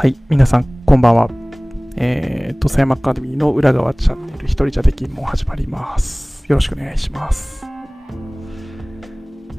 はい、皆さん、こんばんは。えー、と、狭山アカデミーの裏側チャンネル、一人じゃできんも始まります。よろしくお願いします。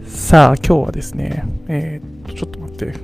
さあ、今日はですね、えー、と、ちょっと待って。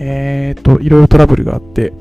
えーと、いろいろトラブルがあって、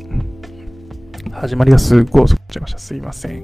始まりがすっごい遅くなっちゃいました。すいません。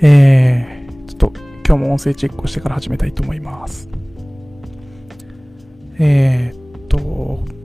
えー、ちょっと、今日も音声チェックをしてから始めたいと思います。えーと、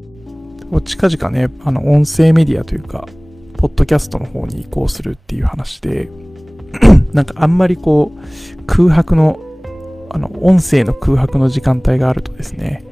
近々ね、あの、音声メディアというか、ポッドキャストの方に移行するっていう話で、なんかあんまりこう、空白の、あの、音声の空白の時間帯があるとですね、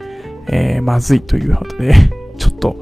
えー、まずいということで、ちょっと、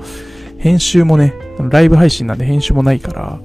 編集もね、ライブ配信なんで編集もないから、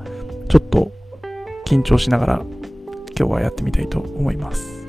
ちょっと緊張しながら今日はやってみたいと思います。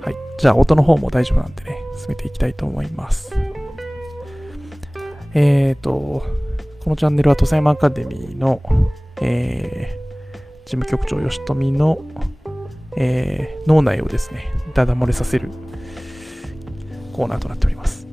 はい。じゃあ音の方も大丈夫なんでね、進めていきたいと思います。えーと、このチャンネルは、土佐山アカデミーの、えー、事務局長吉富の、えー脳内をですね、ダダ漏れさせるコーナーとなっております。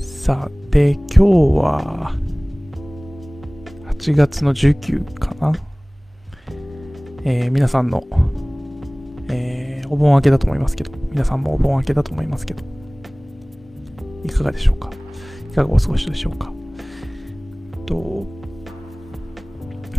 さあ、で、今日は、8月の19かなえー皆さんの、えーお盆明けだと思いますけど、皆さんもお盆明けだと思いますけど、いかがでしょうか？かがお過ごしでしょうかと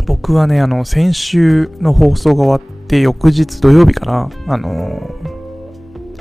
僕はね、あの、先週の放送が終わって、翌日土曜日かな、あの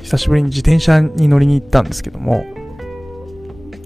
久しぶりに自転車に乗りに行ったんですけども、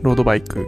ロードバイク。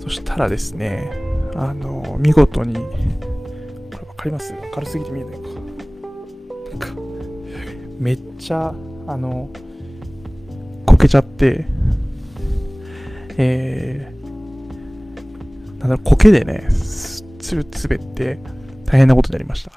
そしたらですね、あの見事に、これわかります？明るすぎて見えないか。なんか、めっちゃ、あの、こけちゃって、えー、なんだろう、苔でね、すつる滑って大変なことになりました。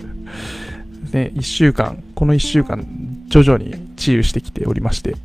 で、1週間、この1週間、徐々に治癒してきておりまして、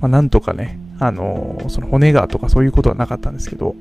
まあ、なんとかね、あのーその骨がとかそういうことはなかったんですけど、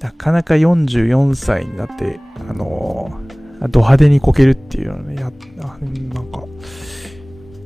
なかなか44歳になって、あのード派手にこけるっていうのね、やなんか、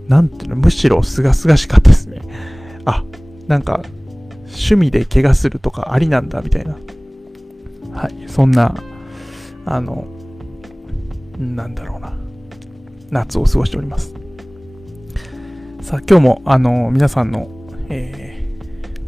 なんていうの、むしろ清々しかったですね。あ、なんか、趣味で怪我するとかありなんだ、みたいな。はい、そんな、あの、なんだろうな、夏を過ごしております。さあ、今日も、あの、皆さんの、えー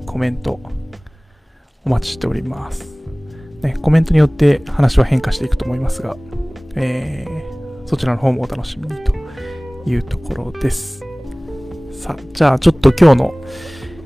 コメント、お待ちしております。ね、コメントによって話は変化していくと思いますが、えーそちらの方もお楽しみにというところです。さあ、じゃあちょっと今日の、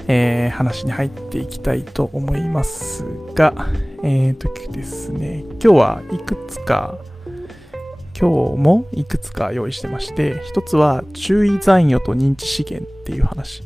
えー話に入っていきたいと思いますが、えーとですね、今日はいくつか、今日もいくつか用意してまして、一つは注意残余と認知資源っていう話。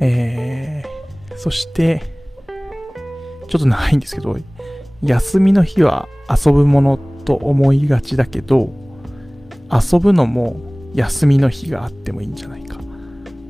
えーそして、ちょっと長いんですけど、休みの日は遊ぶものと思いがちだけど、遊ぶのも休みの日があってもいいんじゃないか、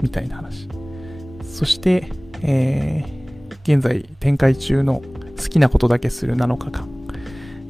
みたいな話。そして、えー現在展開中の好きなことだけする7日間、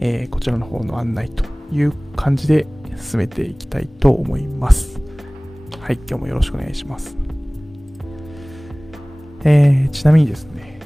えーこちらの方の案内という感じで進めていきたいと思います。はい、今日もよろしくお願いします。えーちなみにですね、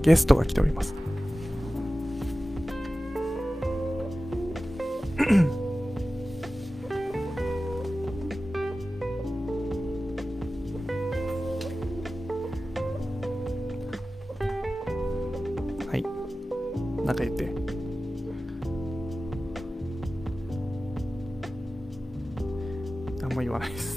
ゲストが来ております。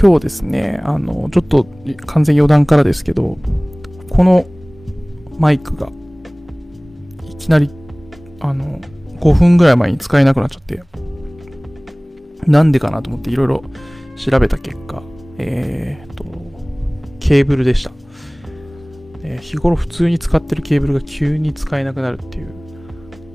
今日ですね、あの、ちょっと完全余談からですけど、このマイクがいきなり、あの、5分ぐらい前に使えなくなっちゃって、なんでかなと思っていろいろ調べた結果、えーと、ケーブルでした。えー日頃普通に使ってるケーブルが急に使えなくなるっていう、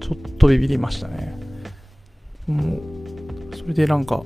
ちょっとビビりましたね。もう、それでなんか、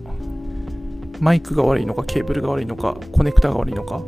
マイクが悪いのか、ケーブルが悪いのか、コネクタが悪いのか、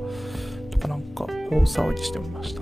とかなんか大騒ぎしておりました。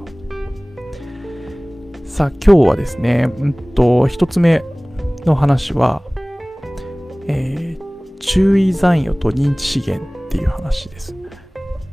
さあ、今日はですね、うんと、一つ目の話は、えー、注意残余と認知資源っていう話です。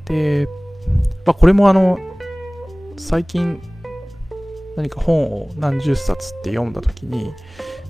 で、まあ、これもあの、最近何か本を何十冊って読んだ時に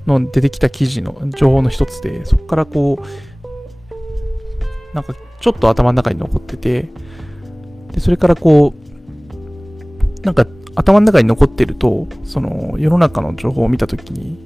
の出てきた記事の情報の一つでそこからこうなんかちょっと頭の中に残っててでそれからこうなんか頭の中に残ってるとその世の中の情報を見た時に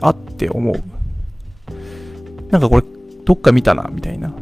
あって思うなんかこれどっか見たなみたいな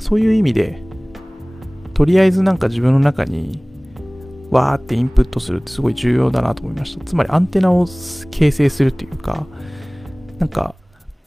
そういう意味でとりあえずなんか自分の中にわーってインプットするってすごい重要だなと思いました。つまりアンテナを形成するっていうか、なんか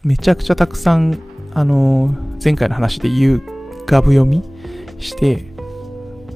めちゃくちゃたくさん、あの、前回の話で言うガブ読みして、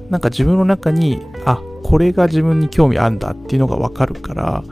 なんか自分の中に、あ、これが自分に興味あるんだっていうのがわかるから、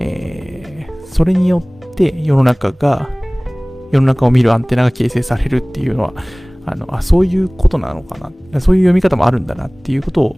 えー、それによって世の中が、世の中を見るアンテナが形成されるっていうのは、あの、あ、そういうことなのかな。そういう読み方もあるんだなっていうことを、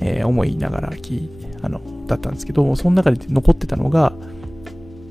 えー、思いながらきあのだったんですけどその中で残ってたのが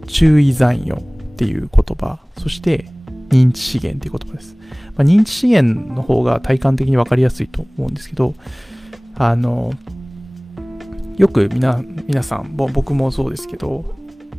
注意残余っていう言葉そして認知資源っていう言葉です、まあ、認知資源の方が体感的に分かりやすいと思うんですけどあのよく皆皆さん僕もそうですけど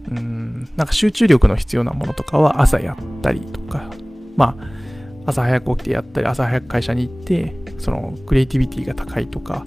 うんなんか集中力の必要なものとかは朝やったりとかまあ朝早く起きてやったり朝早く会社に行ってそのクリエイティビティが高いとか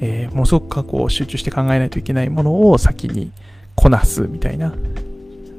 えー、ものすごくこう集中して考えないといけないものを先にこなすみたいな、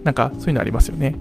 なんかそういうのありますよね。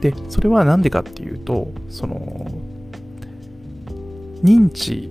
で、それは何でかっていうと、その、認知、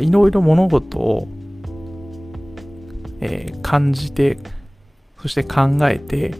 いろいろ物事を、えー、感じて、そして考えて、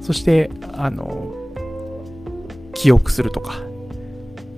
そして、あの、記憶するとか、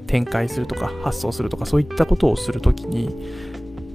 展開するとか、発想するとか、そういったことをするときに、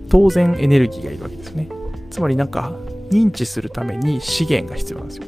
当然エネルギーがいるわけですね。つまりなんか認知するために資源が必要なんですよ。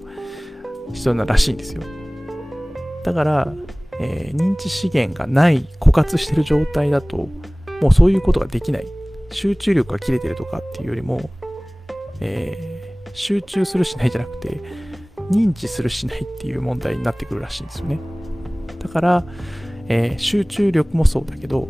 必要ならしいんですよ。だから、えー、認知資源がない枯渇してる状態だともうそういうことができない。集中力が切れてるとかっていうよりも、えー、集中するしないじゃなくて認知するしないっていう問題になってくるらしいんですよね。だから、えー、集中力もそうだけど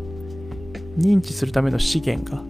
認知するための資源が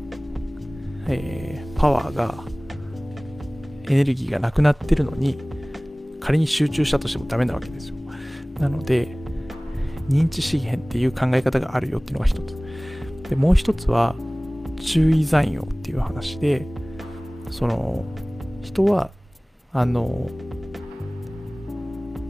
えー、パワーがエネルギーがなくなってるのに仮に集中したとしてもダメなわけですよなので認知資源っていう考え方があるよっていうのが一つでもう一つは注意残余っていう話でその人はあの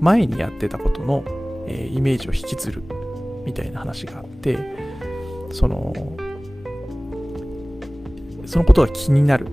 前にやってたことの、えー、イメージを引きずるみたいな話があってそのそのことが気になる。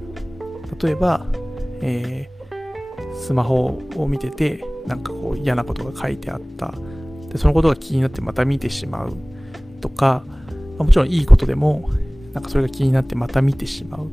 例えば、えー、スマホを見てて、なんかこう嫌なことが書いてあった。で、そのことが気になってまた見てしまうとか、ま、もちろんいいことでも、なんかそれが気になってまた見てしまう。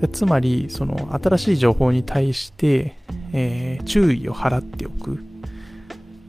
でつまり、その新しい情報に対して、えー、注意を払っておくっ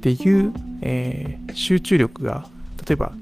ていう、えー、集中力が、例えば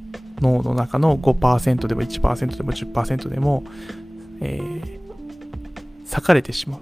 脳の中の5%でも1%でも10%でもえー、裂かれてしまう。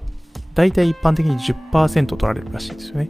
大体一般的に10%取られるらしいんですよね。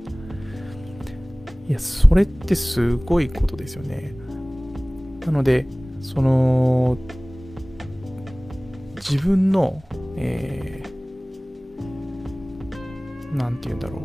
いや、それってすごいことですよね。なので、その、自分の、えー、なんて言うんだろ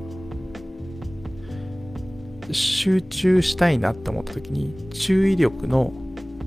う。集中したいなって思った時に、注意力の、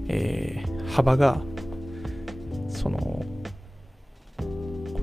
えー、幅が、その、こ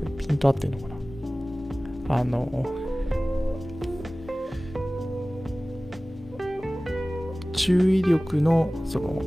れピント合ってんのかなあの注意力のその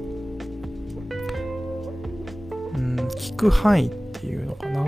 うん聞く範囲っていうのかな。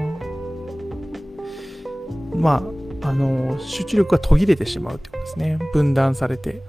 まああの集中力が途切れてしまうってことですね。分断されて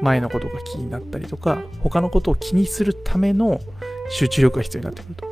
前のことが気になったりとか他のことを気にするための集中力が必要になってくると。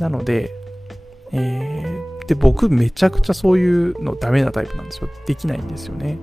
なので、えー、で僕めちゃくちゃそういうのダメなタイプなんですよ。できないんですよね。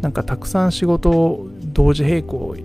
なんかたくさん仕事を同時並行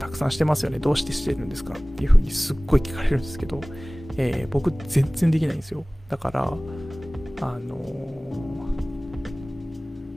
たくさんしてますよね。どうしてしてるんですかっていうふうにすっごい聞かれるんですけど、えー、僕全然できないんですよ。だから、あの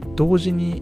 ー、同時に、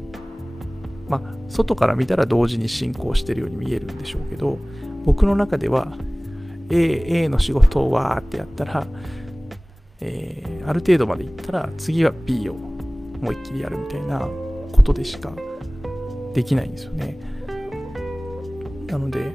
まあ、外から見たら同時に進行してるように見えるんでしょうけど、僕の中では A, A の仕事をわーってやったら、えー、ある程度までいったら次は B をもう一気にやるみたいなことでしかできないんですよね。なので、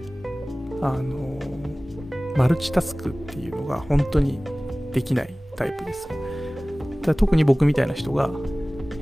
あのマルチタスクっていうのが本当にできないタイプです。だ特に僕みたいな人が、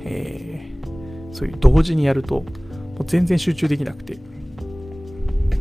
えー、そういう同時にやると、もう全然集中できなくて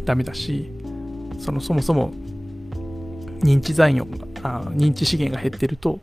ダメだし、そのそもそも認知残余があ、認知資源が減ってると、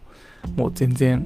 もう全然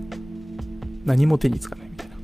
何も手につかないみたいな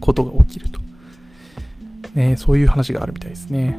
ことが起きると。ね、そういう話があるみたいですね。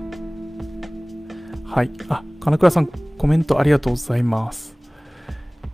はい。あ、金倉さん、コメントありがとうございます。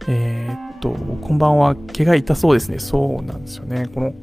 えー、っと、こんばんは。毛が痛そうですね。そうなんですよね。この、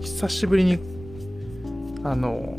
久しぶりに、あの、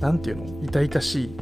なんていうの、痛々しい、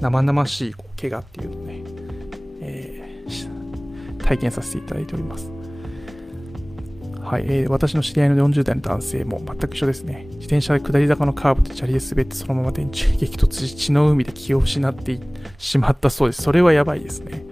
生々しい毛がっていうのをね、えー、体験させていただいております。はい、えー、私の知り合いの40代の男性も全く一緒ですね。自転車で下り坂のカーブで砂利で滑ってそのまま電柱激突し血の海で気を失ってしまったそうです。それはやばいですね。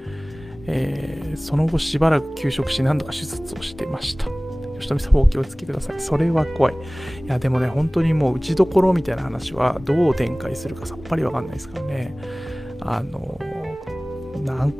えー、その後しばらく休職し何度か手術をしてました。吉富さんもお気をつけください。それは怖い。いや、でもね、本当にもう打ちどころみたいな話はどう展開するかさっぱりわかんないですからね。あの、なん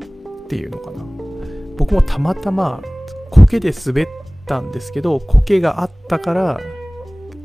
ていうのかな。僕もたまたま苔で滑ったんですけど苔があったから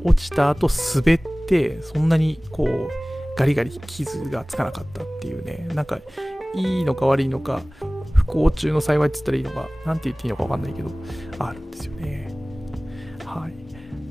落ちた後滑ってそんなにこうガリガリ傷がつかなかったっていうね。なんかいいのか悪いのか不幸中の幸いって言ったらいいのか何て言っていいのか分かんないけどあるんですよね。はい、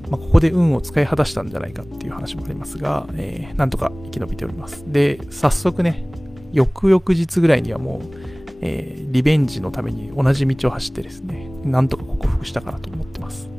まあ、ここで運を使い果たしたんじゃないかっていう話もありますが、えー、なんとか生き延びております。で早速ね翌々日ぐらいにはもう、えー、リベンジのために同じ道を走ってですねなんとか克したかなと思ってます。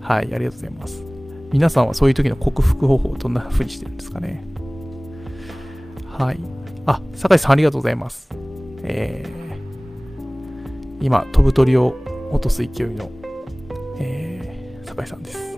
はい、ありがとうございます。皆さんはそういう時の克服方法をどんな風にしてるんですかねはい。あ、酒井さんありがとうございます。えー、今、飛ぶ鳥を落とす勢いの、えー、酒井さんです。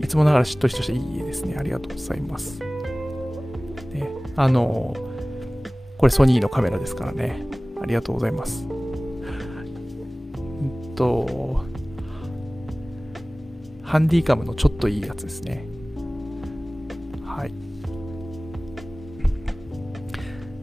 いつもながらしっとりとしたいい家ですね。ありがとうございます。ね、あのこれソニーのカメラですからね。ありがとうございます。と、ハンディカムのちょっといいやつですね。はい。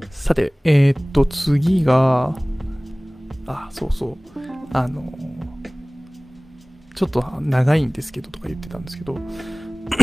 さて、えー、っと、次が、あ、そうそう。あの、ちょっと長いんですけどとか言ってたんですけど、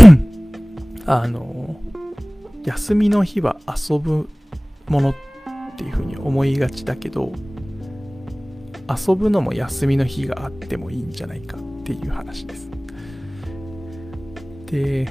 あの、休みの日は遊ぶものっていうふうに思いがちだけど、遊ぶのも休みの日があってもいいんじゃないかっていう話です。で、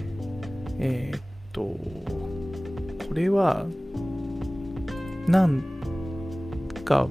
えー、っと、これは、なんか、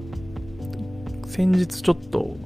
先日ちょっと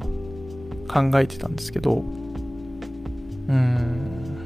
考えてたんですけど、うーん、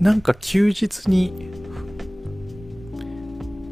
なんか休日に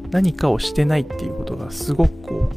何かをしてないっていうことがすごくこ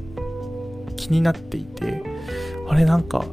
う気になっていてあれなんか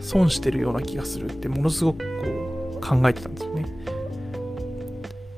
損してるような気がするってものすごくこう考えてたんですよね。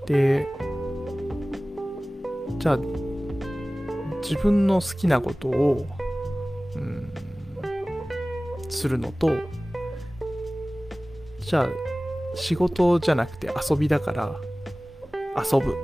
でじゃあ自分の好きなことをうんするのとじゃあ仕事じゃなくて遊びだから遊ぶ。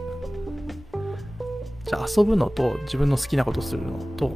じゃあ遊ぶのと自分の好きなことするのと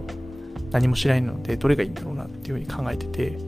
何もしないのでどれがいいんだろうなっていうふうに考えてて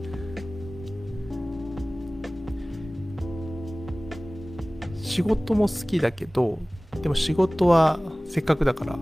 仕事も好きだけどでも仕事はせっかくだから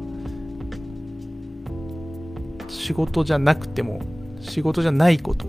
仕事じゃなくても仕事じゃないこと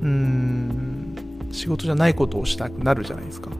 うん仕事じゃないことをしたくなるじゃないですか。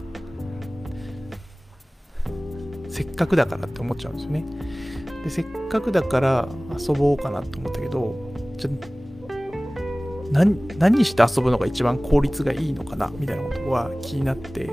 せっかくだからって思っちゃうんですよね。でせっかくだから遊ぼうかなと思ったけどじゃ何何して遊ぶのが一番効率がいいのかなみたいなことは気になって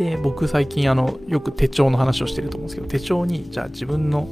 で僕最近あのよく手帳の話をしてると思うんですけど手帳にじゃあ自分の、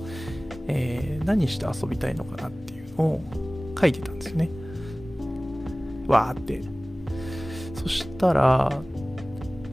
えー、何して遊びたいのかなっていうのを書いてたんですよね。わーって。そしたら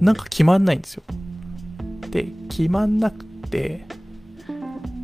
なんか決まんないんですよ。で決まんなくて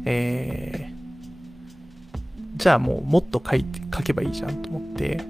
えー、じゃあもうもっと書いて書けばいいじゃんと思って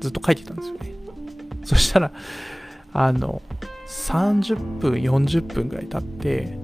ずっと書いてたんですよね。そしたらあの30分40分ぐらい経って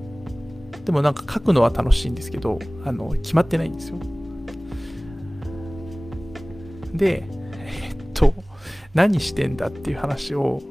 でもなんか書くのは楽しいんですけどあの決まってないんですよ。でえっと何してんだっていう話を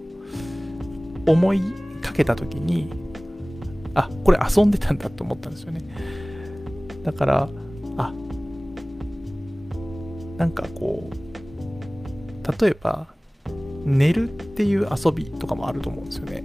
思いかけた時にあこれ遊んでたんだと思ったんですよね。だからあなんかこう例えば寝るっていう遊びとかもあると思うんですよね。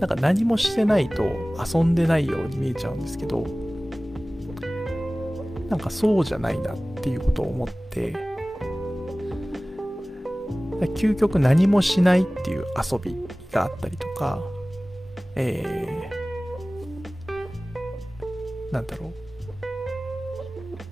なんか何もしてないと遊んでないように見えちゃうんですけどなんかそうじゃないなっていうことを思って究極何もしないっていう遊びがあったりとかえー、なんだろう。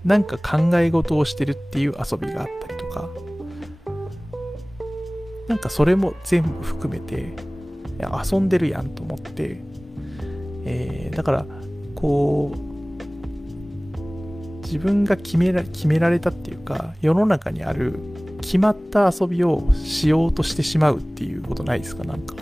なんか考え事をしてるっていう遊びがあったかなんかそれも全部含めて遊んでるやんと思って、えー、だからこう自分が決めら決められたっていうか世の中にある決まった遊びをしようとしてしまうっていうことないですかなんか。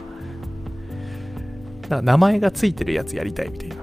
だから名前がついてるやつやりたいみたいな。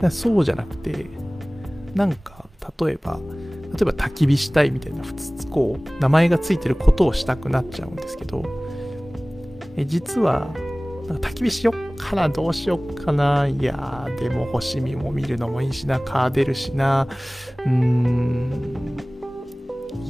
だそうじゃなくて、なんか例えば例えば焚き火したいみたいな普通こう名前がついてることをしたくなっちゃうんですけどえ実は焚き火しよっかなどうしよっかな。いやでも星見も見るのもいいしな。カー出るしな。うーん。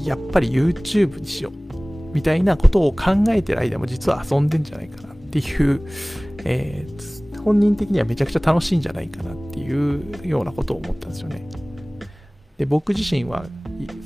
やっぱり YouTube にしよう。みたいなことを考えてる間も実は遊んでんじゃないかなっていう、えー、本人的にはめちゃくちゃ楽しいんじゃないかなっていうようなことを思ったんですよね。で僕自身は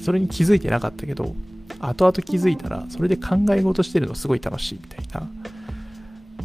それに気づいてなかったけど後々気づいたらそれで考え事してるのすごい楽しいみたいな。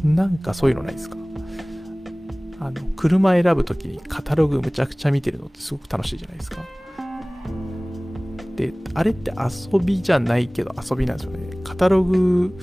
なんかそういうのないですか？あの車選ぶ時にカタログむちゃくちゃ見てるのってすごく楽しいじゃないですか。であれって遊びじゃないけど遊びなんですよね。カタログ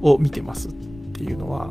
を見てますっていうのは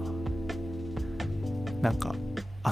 なんか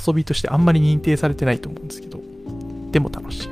遊びとしてあんまり認定されてないと思うんですけどでも楽しい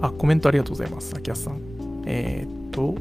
あ、コメントありがとうございます。秋安さん。えー、っと、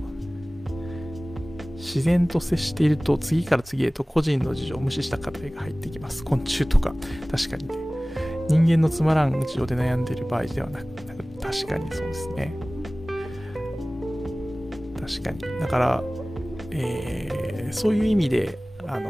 自然と接していると次から次へと個人の事情を無視した課題が入ってきます。昆虫とか、確かにね。人間のつまらん事情で悩んでいる場合ではなく、確かにそうですね。確かに。だから、えー、そういう意味で、あの、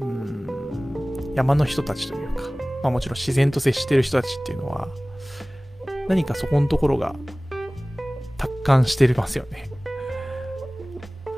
うん、山の人たちというか、まあもちろん自然と接している人たちっていうのは、何かそこのところが達観してますよね。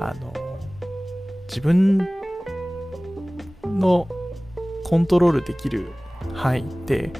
あの、自分のコントロールできる範囲って、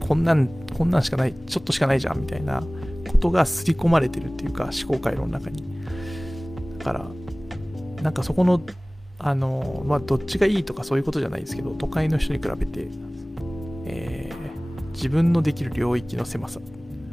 こんなん、こんなんしかない、ちょっとしかないじゃんみたいなことが刷り込まれてるっていうか、思考回路の中に。だから、なんかそこの、あの、まあ、どっちがいいとかそういうことじゃないですけど、都会の人に比べて、えー、自分のできる領域の狭さ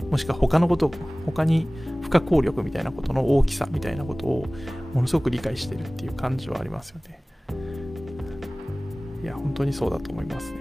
もしくは他のこと、他に不可抗力みたいなことの大きさみたいなことをものすごく理解してるっていう感じはありますよね。いや、本当にそうだと思いますね。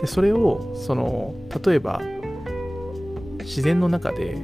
で、それを、その、例えば、自然の中で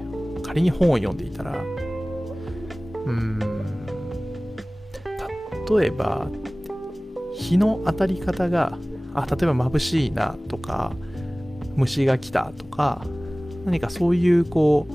仮に本を読んでいたら、うん、例えば、日の当たり方が、あ、例えば眩しいなとか、虫が来たとか、何かそういうこう、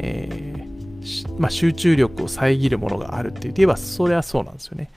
えー、まあ、集中力を遮るものがあるって言えば、それはそうなんですよね。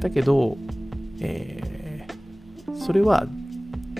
だけど、えー、それは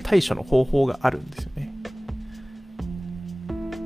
対処の方法があるんですよね。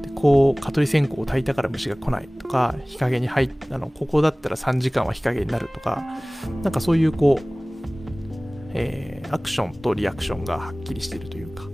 でこう、蚊取り線香を焚いたから虫が来ないとか、日陰に入っあの、ここだったら3時間は日陰になるとか、なんかそういうこう、えー、アクションとリアクションがはっきりしてるというか、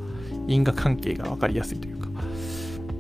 因果関係が分かりやすいというか。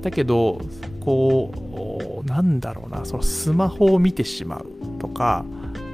だけどこうなんだろうなそのスマホを見てしまうとか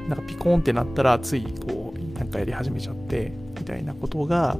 なんかピコンってなったらついこうなんかやり始めちゃってみたいなことが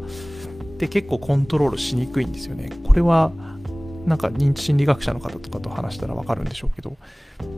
で結構コントロールしにくいんですよね。これはなんか認知心理学者の方とかと話したらわかるんでしょうけど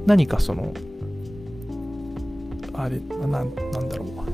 何かそのあれななんだろう。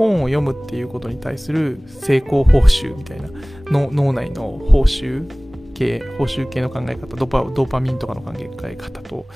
本を読むっていうことに対する成功報酬みたいなの脳内の報酬系報酬系の考え方ドパドーパミンとかの考え方と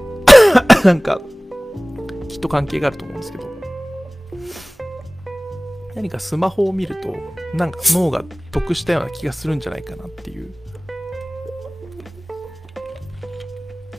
なんかきっと関係があると思うんですけど。何かスマホを見るとなんか脳が得したような気がするんじゃないかなっていう。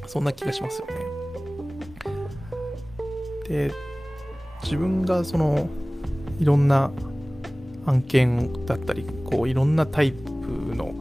そんな気がしますよね。で自分がそのいろんな案件だったりこういろんなタイプの、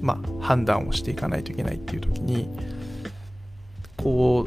まあ、判断をしていかないといけないっていう時にこ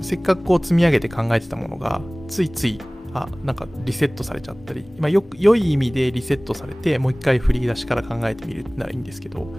うせっかくこう積み上げて考えてたものがついついあなんかリセットされちゃったり、まあ、よ良い意味でリセットされてもう一回振り出しから考えてみるってならいいんですけど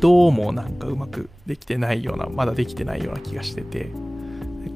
どうもなんかうまくできてないようなまだできてないような気がしてて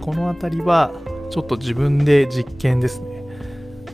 この辺りはちょっと自分で実験ですね。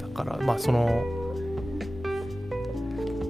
だからまあその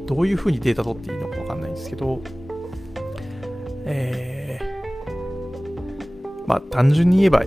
どういうふうにデータ取っていいのかわかんないんですけどえー、まあ単純に言えば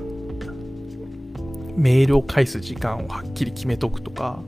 メールを返す時間をはっきり決めとくとか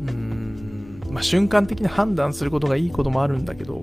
うんまあ瞬間的に判断することがいいこともあるんだけど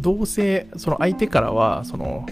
どうせその相手からはその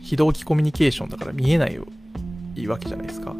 非同期コミュニケーションだから見えないいいわけじゃないですか。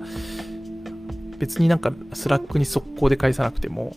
別になんか Slack に速攻で返さなくても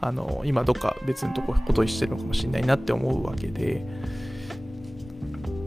あの今どっか別のとこことしてるのかもしれないなって思うわけで。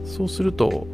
そうすると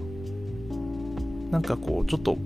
なんかこうちょっと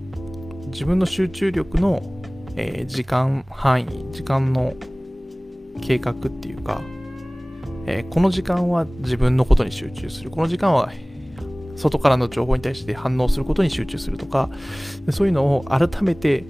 自分の集中力の、えー、時間範囲時間の計画っていうかえー、この時間は自分のことに集中する。この時間は外からの情報に対して反応することに集中するとか、そういうのを改めて、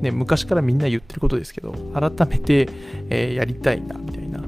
ね、昔からみんな言ってることですけど、改めて、えー、やりたいな、みたいな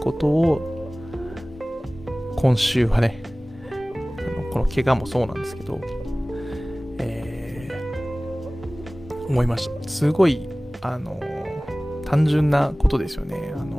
ことを、今週はね、この怪我もそうなんですけど、えー、思いました。すごい、あの、単純なことですよね。あの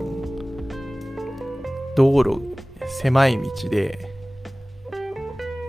道路、狭い道で、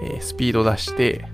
えー、スピード出して、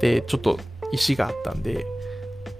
で、ちょっと石があったんで、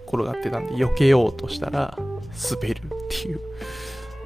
転がってたんで、避けようとしたら、滑るっていう。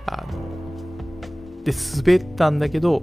あの、で、滑ったんだけど、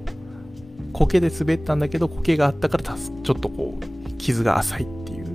苔で滑ったんだけど、苔があったからちょっとこう、傷が浅いっていう。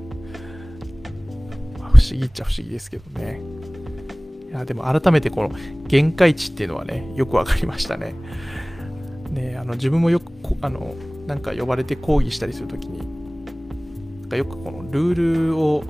まあ、不思議っちゃ不思議ですけどね。いやでも改めてこの限界値っていうのはねよく分かりましたね。ねあの自分もよくあのなんか呼ばれて講義したりするときになんかよくこのルールを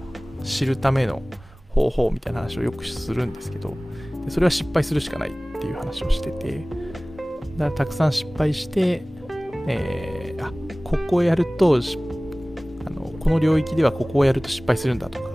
知るための方法みたいな話をよくするんですけどでそれは失敗するしかないっていう話をしててだからたくさん失敗して、えー、あここをやるとあのこの領域ではここをやると失敗するんだとか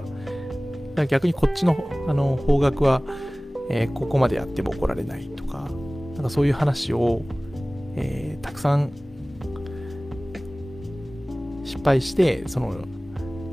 から逆にこっちのあの方角は、えー、ここまでやっても怒られないとか、なんかそういう話を、えー、たくさん失敗して、その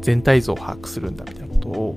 全体像を把握するんだみたいなことを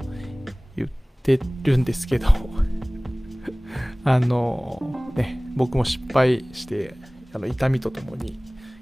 言ってるんですけど あのね、僕も失敗して、あの痛みとともに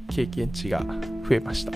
経験値が増えました。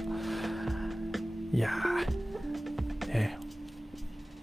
いやー、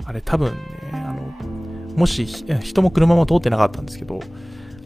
あれ多分ね、あの、もし人も車も通ってなかったんですけど、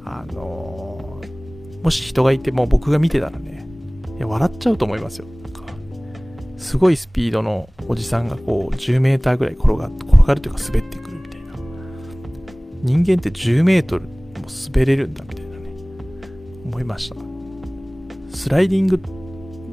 あのもし人がいても僕が見てたらね、いや笑っちゃうと思いますよ。すごいスピードのおじさんがこう10メーターぐらい転が転がるというか滑ってくるみたいな。人間って10メートルも滑れるんだみたいなね、思いました。スライディング、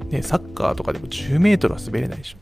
ね、サッカーとかでも10メートルは滑れないでしょ。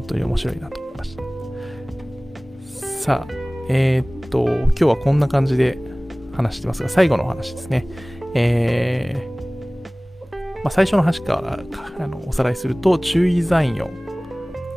本当に面白いなと思いました。さあ、えー、っと、今日はこんな感じで話してますが、最後のお話ですね。えー、まあ、最初の話からあのおさらいすると、注意残余。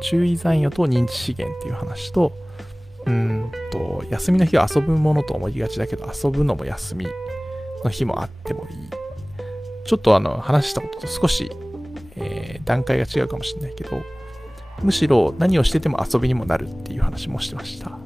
注意残余と認知資源っていう話と、うんと、休みの日は遊ぶものと思いがちだけど、遊ぶのも休みの日もあってもいい。ちょっとあの、話したことと少し、えー、段階が違うかもしれないけど、むしろ何をしてても遊びにもなるっていう話もしてました。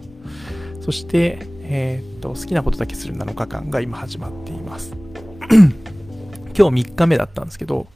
そして、えー、っと、好きなことだけする7日間が今始まっています。今日3日目だったんですけど、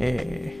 え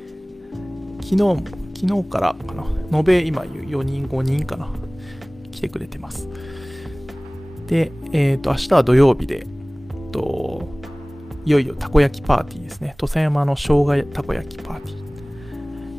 ー、昨日、昨日からかな、延べ今4人、5人かな、来てくれてます。で、えっ、ー、と、明日は土曜日で、と、いよいよたこ焼きパーティーですね。土佐山の生姜たこ焼きパーティー、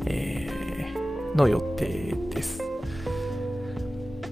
えー、の予定です。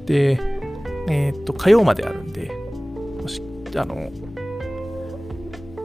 で、えっ、と、火曜まであるんで、もし、あの、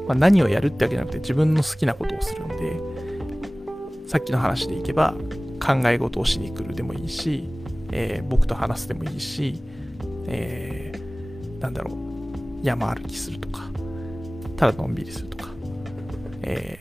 まあ、何をやるってわけじゃなくて自分の好きなことをするんで、さっきの話でいけば考え事をしに来るでもいいし、えー、僕と話すでもいいし、えー、なんだろう、山歩きするとか、ただのんびりするとか、え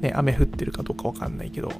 ー、ね、雨降ってるかどうかわかんないけど、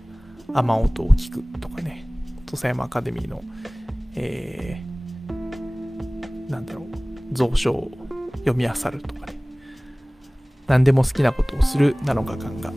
雨音を聞くとかね、土佐山アカデミーの、えー、なんだろう、蔵書を読み漁るとかね、何でも好きなことをする7日間が、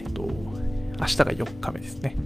えっと、明日が4日目ですね。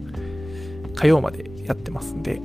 火曜までやってますんで、え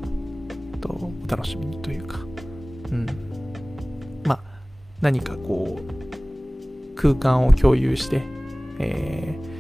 っと、お楽しみにというか、うん。まあ、何かこう、空間を共有して、えー、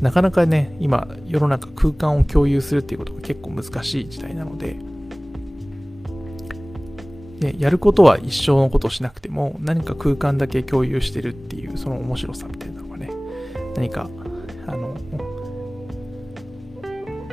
なかなかね、今、世の中空間を共有するっていうことが結構難しい時代なので、でやることは一生のことをしなくても何か空間だけ共有してるっていうその面白さみたいなのがね何かあの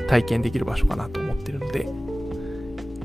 体験できる場所かなと思ってるので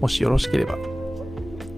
もしよろしければ、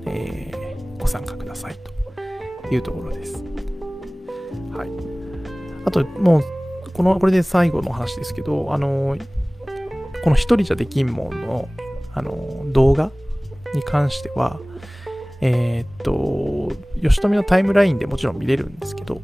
えー、ご参加くださいというところです。はい。あともうこのこれで最後の話ですけどあのこの一人じゃできんもんのあの動画に関してはえー、っと、吉富のタイムラインでもちろん見れるんですけど、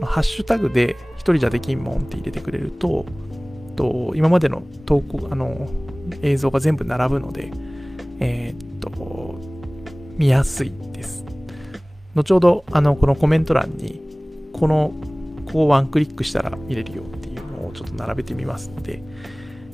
ハッシュタグで一人じゃできんもんって入れてくれると、と今までの投稿、あの、映像が全部並ぶので、えー、っと、見やすいです。後ほど、あの、このコメント欄に、この、ここをワンクリックしたら見れるよっていうのをちょっと並べてみますので、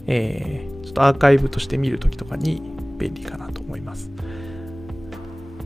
えー、ちょっとアーカイブとして見るときとかに便利かなと思います。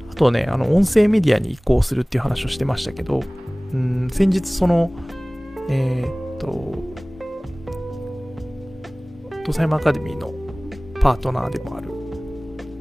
あとね、あの、音声メディアに移行するっていう話をしてましたけど、うん、先日その、えー、っと、土佐山アカデミーのパートナーでもある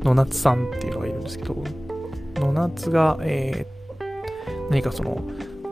野夏さんっていうのがいるんですけど、野夏が、えー、何かその、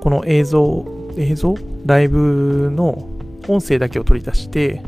この映像、映像？ライブの音声だけを取り出して、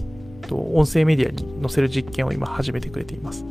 音声メディアに載せる実験を今始めてくれています。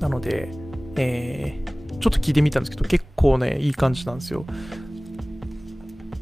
なので、えー、ちょっと聞いてみたんですけど、結構ね、いい感じなんですよ。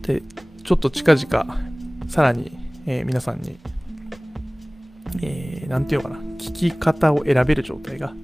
で、ちょっと近々、さらに、えー、皆さんに、えー、なんていうのかな、聞き方を選べる状態が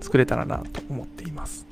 作れたらなと思っています。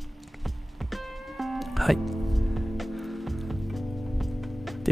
はい。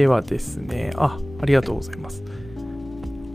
ではですね、あ、ありがとうございます。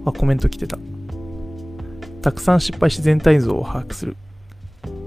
あ、コメント来てた。たくさん失敗し全体像を把握する。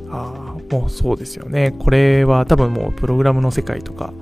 ああもうそうですよね。これは多分もうプログラムの世界とか、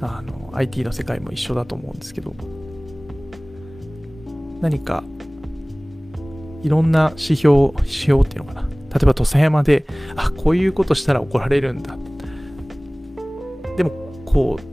あの、IT の世界も一緒だと思うんですけど、何か、いろんな指標、指標っていうのかな。例えば土佐山で、あ、こういうことしたら怒られるんだ。でも、こう、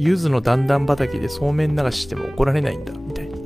柚子の段々畑でそうめん流ししても怒られないんだ、みたいな。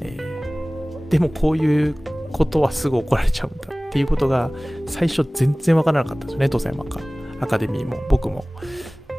えー、でもこういうことはすぐ怒られちゃうんだ。っていうことが最初全然わからなかったんですよね、土佐山か。アカデミーも僕も。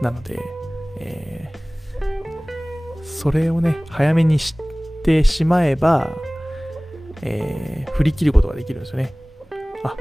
なので、えー、それをね、早めに知ってしまえば、えー、振り切ることができるんですよね。あ、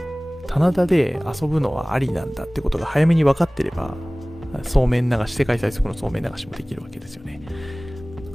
棚田で遊ぶのはありなんだってことが早めに分かってれば、そうめん流し、世界最速のそうめん流しもできるわけですよね。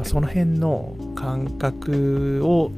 その辺の感覚を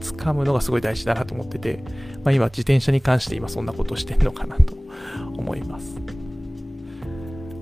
掴むのがすごい大事だなと思ってて、まあ、今自転車に関して今そんなことしてんのかなと思います。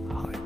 はい。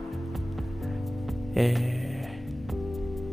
え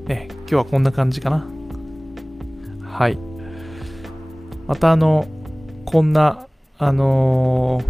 ー、ね、今日はこんな感じかな。はい。またあの、こんな、あの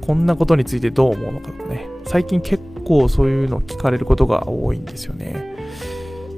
ー、こんなことについてどう思うのかとかね、最近結構そういうの聞かれることが多いんですよね。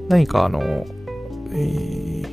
何かあの、えー、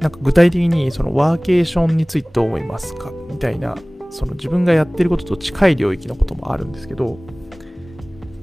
なんか具体的にそのワーケーションについてどう思いますかみたいな、その自分がやってることと近い領域のこともあるんですけど、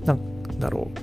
なんだろう。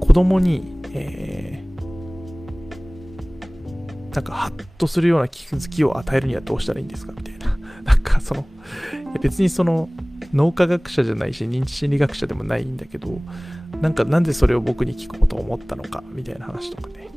子供に、えー、なんかハッとするような気づきを与えるにはどうしたらいいんですかみたいな。なんかその、別にその脳科学者じゃないし認知心理学者でもないんだけどなんかなんでそれを僕に聞こうと思ったのかみたいな話とかね、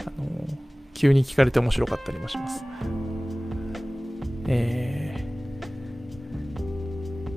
あの、急に聞かれて面白かったりもします。え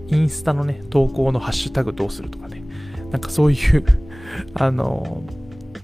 ー、インスタのね投稿のハッシュタグどうするとかね。なんかそういう あの、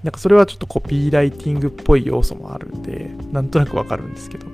なんかそれはちょっとコピーライティングっぽい要素もあるんでなんとなくわかるんですけど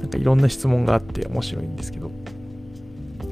なんかいろんな質問があって面白いんですけど。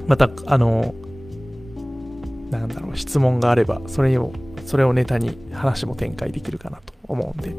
また、あの、なんだろう、質問があれば、それを、それをネタに話も展開できるかなと思うんで、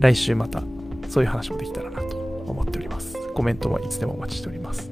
来週またそういう話もできたらなと思っております。コメントもいつでもお待ちしております。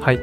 はい。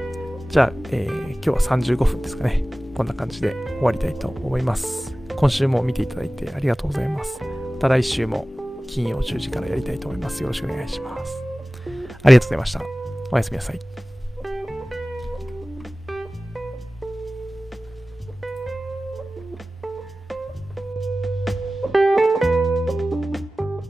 じゃあ、えー、今日は35分ですかね。こんな感じで終わりたいと思います。今週も見ていただいてありがとうございます。また来週も金曜10時からやりたいと思います。よろしくお願いします。ありがとうございました。おやすみなさい。